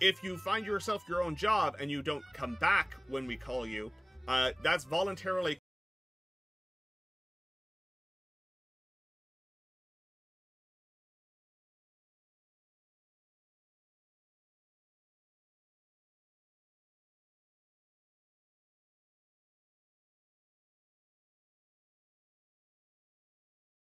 if you find yourself your own job and you don't come back when we call you, uh, that's voluntarily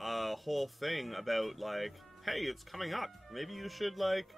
a whole thing about like, hey, it's coming up. Maybe you should like,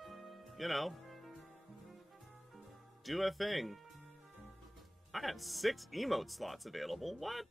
you know, do a thing. I had six emote slots available. What?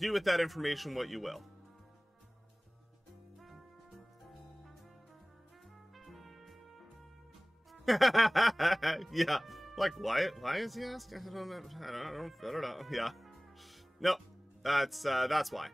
Do with that information what you will. yeah. Like, why? Why is he asking? I don't know. I don't, I don't, I don't know. Yeah. No, that's uh, that's why.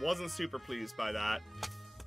Wasn't super pleased by that.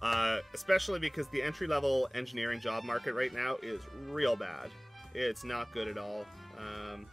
Uh, especially because the entry level engineering job market right now is real bad. It's not good at all. Um,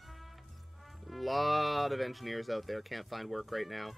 a lot of engineers out there can't find work right now.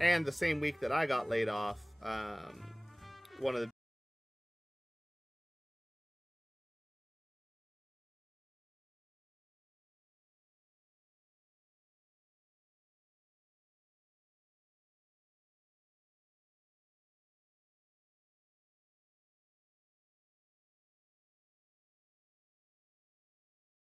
And the same week that I got laid off, um, one of the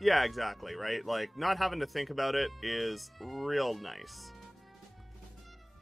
Yeah, exactly, right? Like, not having to think about it is real nice.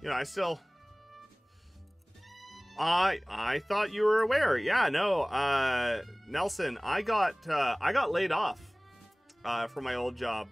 You know, I still... I I thought you were aware. Yeah, no, uh, Nelson, I got, uh, I got laid off, uh, from my old job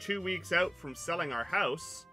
two weeks out from selling our house,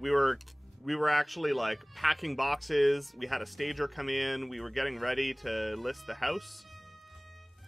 we were we were actually like packing boxes. We had a stager come in. We were getting ready to list the house.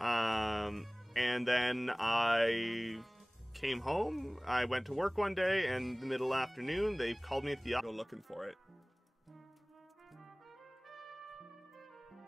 Um, and then I came home. I went to work one day, and the middle afternoon, they called me at the office looking for it.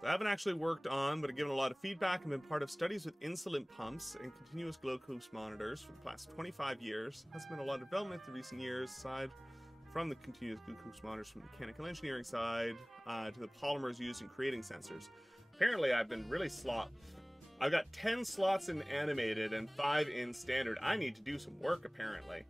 I haven't actually worked on, but I've given a lot of feedback and been part of studies with insulin pumps and continuous glucose monitors for the past 25 years. Has been a lot of development in recent years, aside from the continuous glucose monitors from the mechanical engineering side uh, to the polymers used in creating sensors. Apparently, I've been really slot. I've got 10 slots in animated and 5 in standard. I need to do some work, apparently.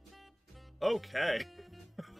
Okay.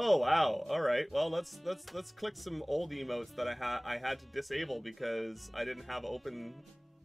Oh wow! All right. Well, let's let's let's click some old emotes that I had I had to disable because I didn't have open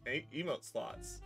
emote slots.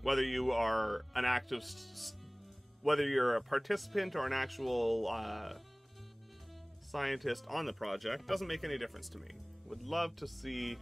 Whether you are an active, whether you're a participant or an actual uh, scientist on the project, doesn't make any difference to me. Would love to see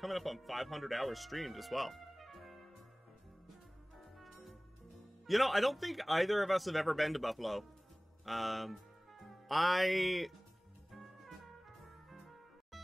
coming up on 500 hours streamed as well. You know, I don't think either of us have ever been to Buffalo. Um, I...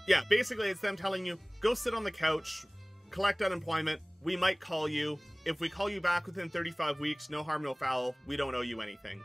Yeah, basically it's them telling you, go sit on the couch, collect unemployment, we might call you. If we call you back within 35 weeks, no harm, no foul, we don't owe you anything.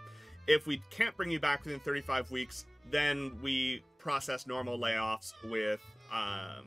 If we can't bring you back within 35 weeks, then we process normal layoffs with um,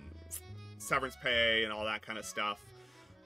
severance pay and all that kind of stuff.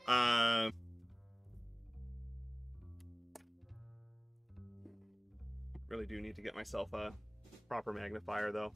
Um, really do need to get myself a proper magnifier though.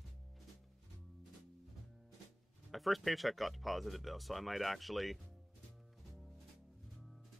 My first paycheck got deposited though, so I might actually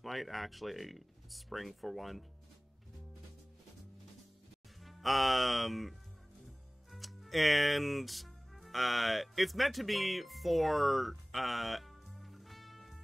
might actually spring for one. Um and uh, it's meant to be for uh,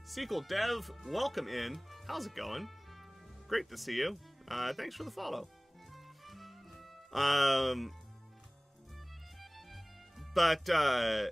sequel dev. Welcome in. How's it going? Great to see you. Uh, thanks for the follow. Um, but uh,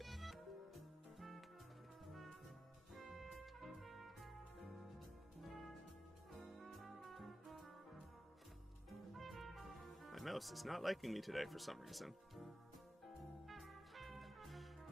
my mouse is not liking me today for some reason.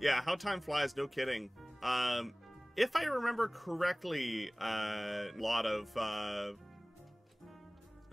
Yeah, how time flies, no kidding. Um, if I remember correctly, uh, a lot of uh,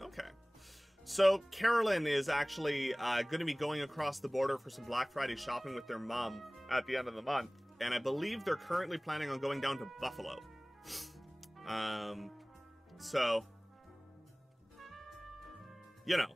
okay. So Carolyn is actually uh, going to be going across the border for some Black Friday shopping with their mom at the end of the month, and I believe they're currently planning on going down to Buffalo. Um, so you know,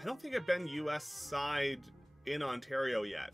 I don't think I've been U.S. side in Ontario yet.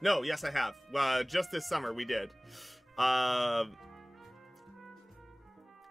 No, yes, I have. Uh, just this summer we did. Uh,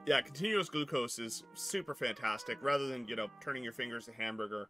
yeah, continuous glucose is super fantastic. Rather than, you know, turning your fingers to hamburger.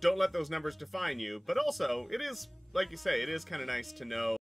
Don't let those numbers define you. But also, it is, like you say, it is kind of nice to know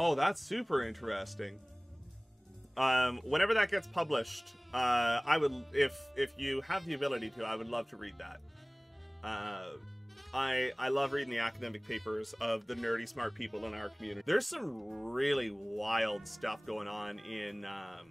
Oh, that's super interesting. Um, whenever that gets published, uh, I would, if if you have the ability to, I would love to read that. Uh, I I love reading the academic papers of the nerdy smart people in our community. There's some really wild stuff going on in um,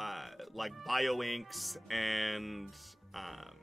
uh, like bioinks and um,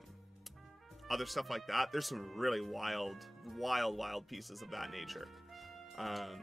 other stuff like that. There's some really wild, wild, wild pieces of that nature. Um,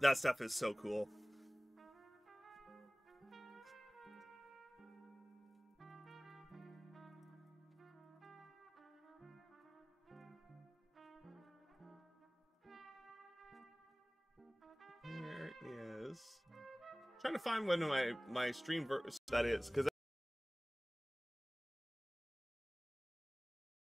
that stuff is so cool. Is. trying to find when my my stream verse that is because.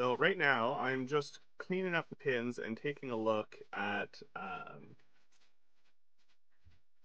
So right now, I'm just cleaning up the pins and taking a look at um,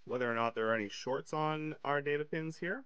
whether or not there are any shorts on our data pins here.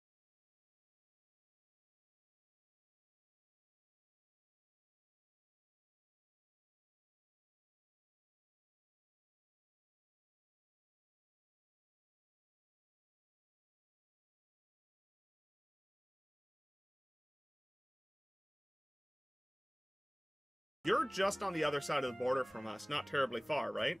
You're just on the other side of the border from us, not terribly far, right?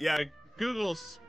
Yeah, Google's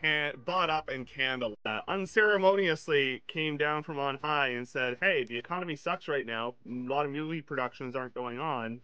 can bought up and candle uh, unceremoniously came down from on high and said, "Hey, the economy sucks right now. A lot of movie productions aren't going on,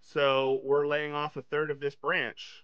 so we're laying off a third of this branch."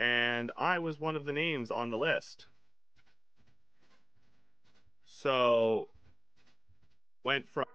And I was one of the names on the list. So went from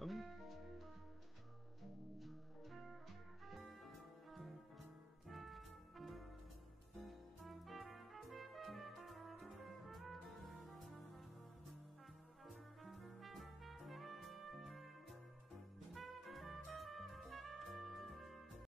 um,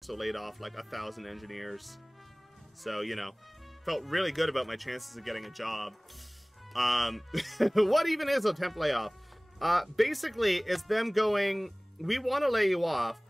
so laid off like a thousand engineers so, you know, felt really good about my chances of getting a job. Um, what even is a temp layoff? Uh, basically, it's them going, we want to lay you off.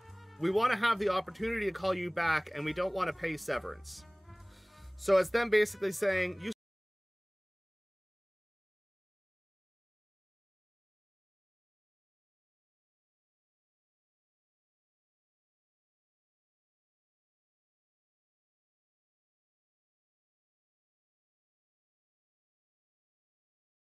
We want to have the opportunity to call you back, and we don't want to pay severance. So it's them basically saying, you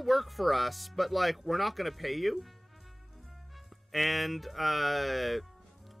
work for us, but like we're not going to pay you. And uh,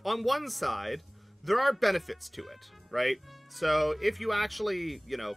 on one side, there are benefits to it, right? So if you actually, you know,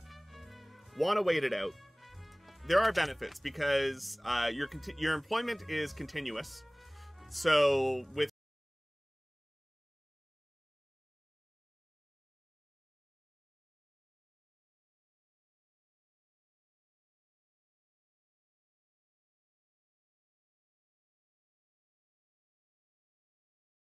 want to wait it out, there are benefits because uh, your your employment is continuous. So with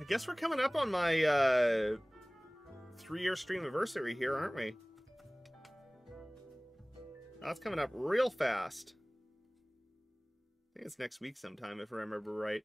I guess we're coming up on my uh, three-year stream anniversary here, aren't we? That's coming up real fast. I think it's next week sometime, if I remember right.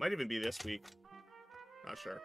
Might even be this week. Not sure.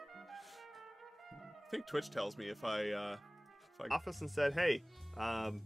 I think Twitch tells me if I, uh, if I office and said, "Hey, um,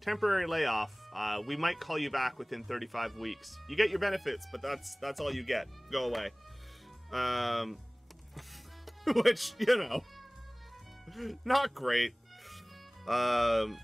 temporary layoff. Uh, we might call you back within 35 weeks. You get your benefits, but that's that's all you get. Go away." Um, which you know, not great. Um,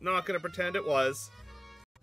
not gonna pretend it was.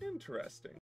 Interesting.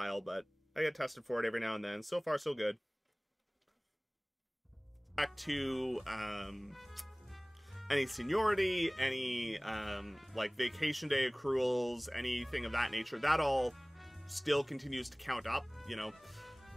While, but I get tested for it every now and then. So far, so good. Back to um, any seniority, any um, like vacation day accruals, anything of that nature. That all still continues to count up, you know.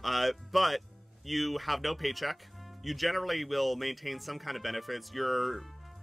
Uh, but you have no paycheck. You generally will maintain some kind of benefits. You're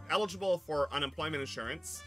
eligible for unemployment insurance.